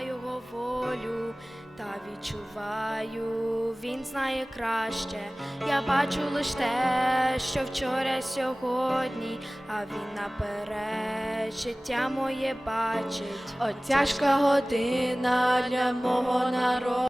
його волю та відчуваю, він знає краще. Я бачу лише те, що вчора сьогодні, а він наперед життя моє бачить. От тяжка година для мого народу,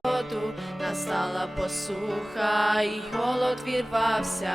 настала посуха, і голод вірвався.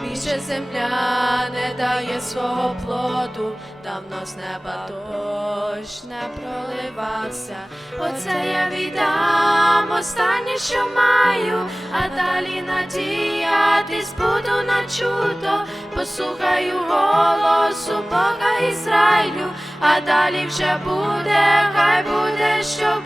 Більше земля не дає свого плоду, давно з неба дощ не проливався. Оце я віддам останнє, що маю, а далі надіятись буду на чудо, послухаю голосу Бога Ізраїлю, а далі вже буде, хай буде, що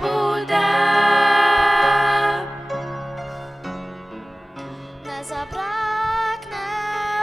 буде. Забракне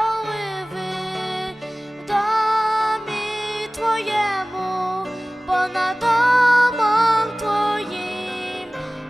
оливи в домі твоєму, бо над домом твоїм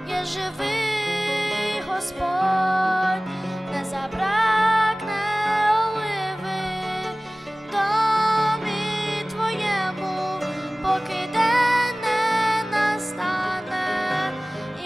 є живий Господь, не забракне оливи в домі твоєму, поки день не настане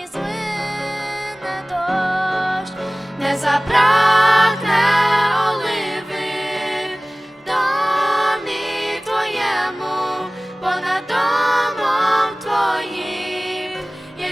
і злине дощ. не забракне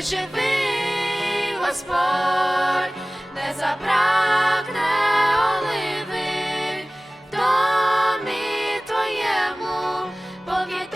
живий Господь, не забракне оливи в домі твоєму, поки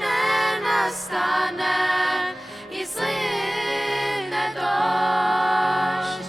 не настане і злине дощ.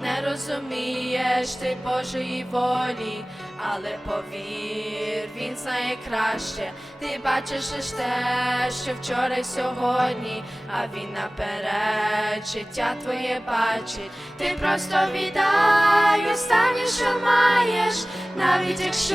Не розумієш ти Божої волі, але повір, він знає краще. Ти бачиш лиш те, що вчора й сьогодні, а він наперед життя твоє бачить. Ти просто віддай останнє, що маєш, навіть якщо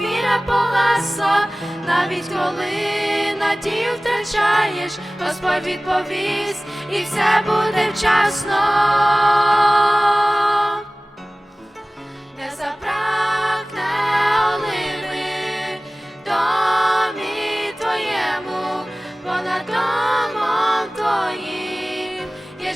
віра погасла, навіть коли надію втрачаєш, Господь відповість, і все буде вчасно.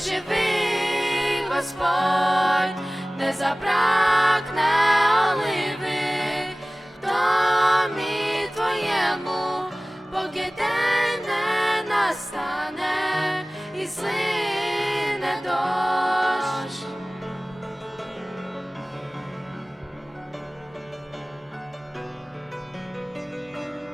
Живий Господь, не забракне оливи. В домі твоєму, поки день не настане і злине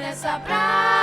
не забракне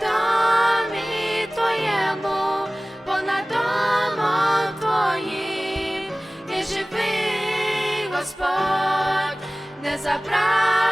домі твоєму, бо над домом твоїм. І живий Господь, не забракне